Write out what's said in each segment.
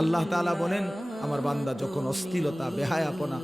আল্লাহ বলেন, আমার বান্দা যখন অস্থিরতা বেহায়াপনা,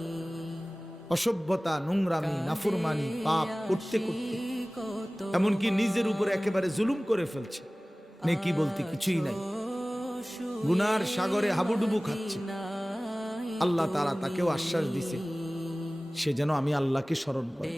অসভ্যতা, নোংরামি, নাফরমানি, পাপ করতে করতে, এমনকি নিজের উপরে একেবারে জুলুম করে ফেলছে, নেকি বলতে কিছুই নাই, গুনার সাগরে হাবুডুবু খাচ্ছে, আল্লাহ তারা তাকেও আশ্বাস দিছে, সে যেন আমি আল্লাহকে স্মরণ করে।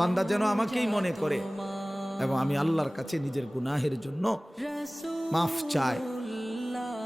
বান্দা যেন আমাকেই মনে করে এবং আমি আল্লাহর কাছে নিজের গুনাহের জন্য মাফ চায়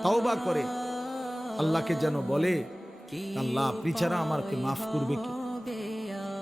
তওবা করে। আল্লাহকে যেন বলে, আল্লাহ আপনি ছাড়া আমাকে মাফ করবে কি?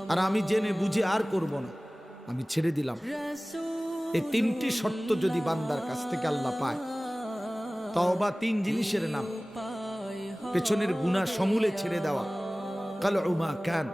আর আমি জেনে বুঝে আর করব না। আমি ছেড়ে দিলাম। এই তিনটি শর্ত যদি বান্দার কাছ থেকে আল্লাহ পায়, তওবা তিন জিনিসের নাম। পেছনের গুণা সমূলে ছেড়ে দেওয়া। কাল উমা ক্যান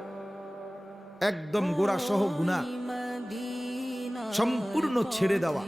একদম গোড়া সহ গুণা সম্পূর্ণ ছেড়ে দেওয়া।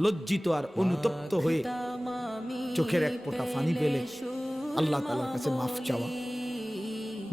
লজ্জিত আর অনুতপ্ত হয়ে চোখের এক ফোঁটা ফানি পেলে আল্লাহ তালার কাছে মাফ চাওয়া।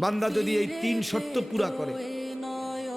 বান্দা যদি এই তিন শর্ত পুরা করে,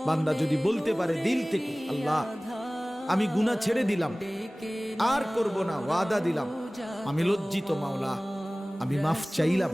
বান্দা যদি বলতে পারে দিল থেকে, আল্লাহ আমি গুনাহ ছেড়ে দিলাম। আর করব না, ওয়াদা দিলাম। আমি লজ্জিত মাওলা, আমি মাফ চাইলাম।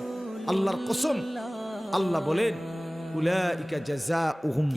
আল্লাহর কসম, আল্লাহ বলেন, উলাইকা জাযাউহুম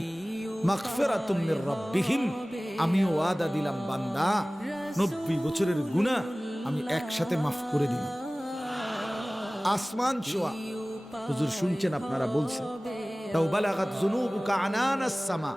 মাগফিরাতুম মির আমি ওয়াদা দিলাম, বান্দা 90 বছরের গুনাহ আমি একসাথে মাফ করে দিলাম। আসমান ছোঁয়া, হুজুর শুনছেন আপনারা বলছেন, তাও বালাগাত জুনুবুকা আনানাস সামা।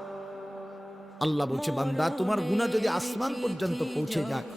আল্লাহ বলছে, বান্দা, তোমার গুনাহ যদি আসমান পর্যন্ত পৌঁছে যায়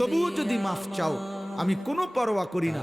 তবুও যদি মাফ চাও, আমি কোনো পরোয়া করি না।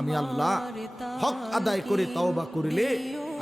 আমি আল্লাহ হক আদায় করে তওবা করিলে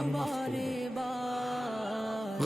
আমি মাফ করে দেব।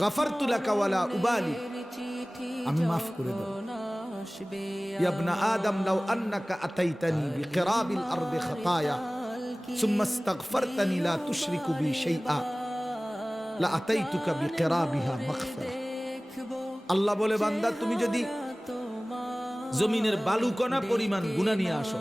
গাফারতু লাকা ওয়ালা উবালি, আমি মাফ করে দেব। ইয়াবনা আদম, লাউ আন্নাকা আতাইতানি বিকিরাবিল আরদি খাতায়া, সুম্মা ইস্তাগফারতানি লা তুশরিকু বি শাইআ, লা আতাইতুকা বিকিরাবিহা মাগফিরা। আল্লাহ বলে, বান্দা, তুমি যদি জমিনের বালু কণা পরিমাণ গুণা নিয়ে আসো,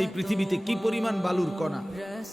এই পৃথিবীতে কি পরিমাণ বালুর কণা?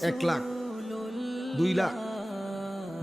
এক লাখ, দুই লাখ,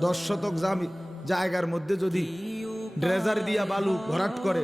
দশ শতক জামি জায়গার মধ্যে যদি ড্রেজার দিয়া বালু ভরাট করে,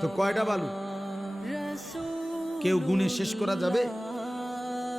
তো কয়টা বালু? কেউ গুণে শেষ করা যাবে?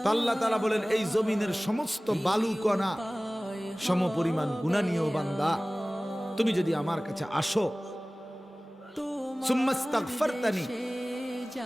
তো আল্লাহ তালা বলেন, এই জমিনের সমস্ত বালু কণা সম পরিমাণ গুণা নিয়েও বান্দা। তুমি যদি আমার কাছে আসো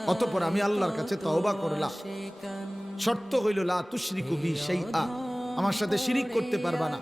অতঃপর আমি আল্লাহর কাছে তওবা করলাম। শর্ত হইল, লা তুশরিকু বি শাইআ। আমার সাথে শিরিক করতে পারবা না।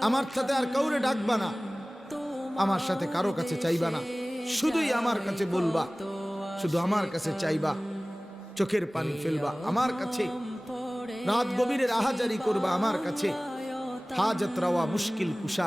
আমার সাথে আর কাউরে ডাকবা না। আমার সাথে কারও কাছে চাইবা না। শুধুই আমার কাছে বলবা। শুধু আমার কাছে চাইবা। চোখের পানি ফেলবা। আমার কাছে। রাত গভীরের আহাজারি করবা আমার কাছে। হাজত মুশকিল কুশা।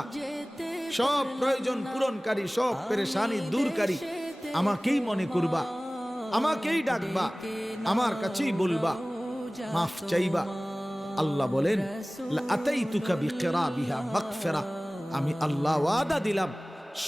সব প্রয়োজন পূরণকারী, সব পেরেশানি দূরকারী। আমাকেই মনে করবা, আমাকেই ডাকবা, আমার কাছেই বলবা, মাফ চাইবা। আল্লাহ বলেন আমি আল্লাহ ওয়াদা দিলাম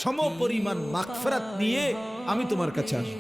সম পরিমাণ মাগফিরাত নিয়ে আমি তোমার কাছে আসব।